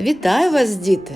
Вітаю вас, діти!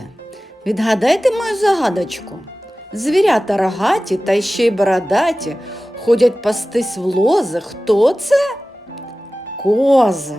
Відгадайте мою загадочку. Звірята рогаті та ще й бородаті ходять пастись в лози. Хто це? Кози.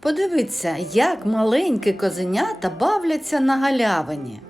Подивіться, як маленькі козенята бавляться на галявині.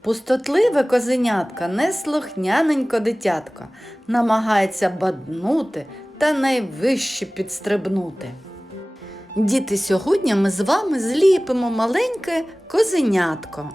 Пустотливе козенятка, неслухняненько дитятко, намагається баднути та найвище підстрибнути. Діти, сьогодні ми з вами зліпимо маленьке козенятко.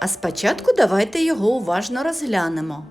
А спочатку давайте його уважно розглянемо.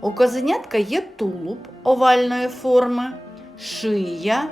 У козенятка є тулуб овальної форми, шия,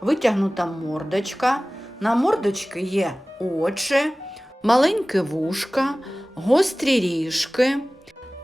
витягнута мордочка. На мордочці є очі, маленьке вушка, гострі ріжки,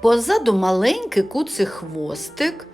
позаду маленький куций хвостик,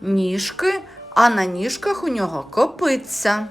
ніжки, а на ніжках у нього копиця.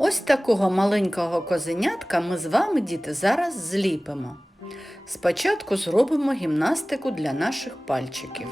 Ось такого маленького козенятка ми з вами, діти, зараз зліпимо. Спочатку зробимо гімнастику для наших пальчиків.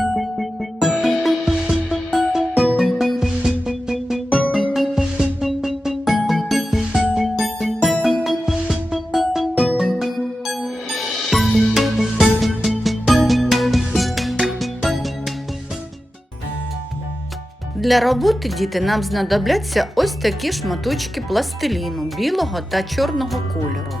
Для роботи діти нам знадобляться ось такі шматочки пластиліну білого та чорного кольору.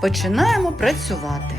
Починаємо працювати.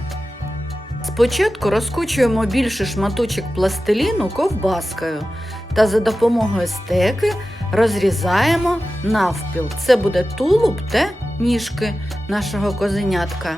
Спочатку розкочуємо більший шматочок пластиліну ковбаскою та за допомогою стеки розрізаємо навпіл. Це буде тулуб та ніжки нашого козенятка.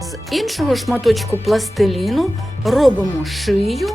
З іншого шматочку пластиліну робимо шию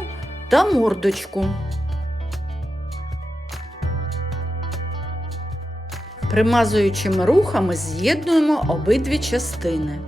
та мордочку. Примазуючими рухами з'єднуємо обидві частини.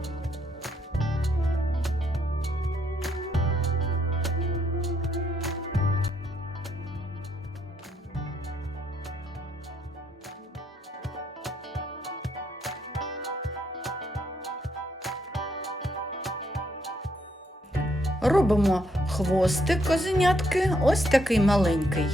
Робимо хвостик козенятки, ось такий маленький.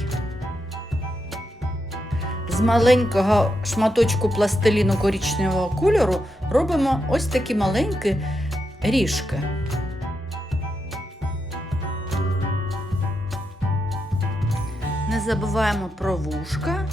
З маленького шматочку пластиліну коричневого кольору робимо ось такі маленькі ріжки. Не забуваємо про вушка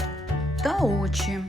та очі.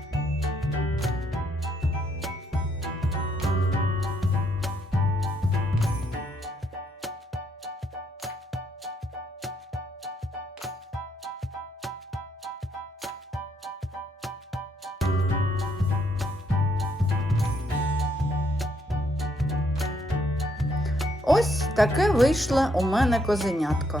Ось таке вийшло у мене козенятко.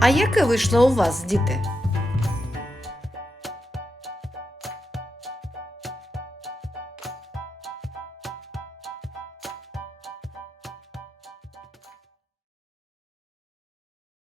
А яке вийшло у вас, діти?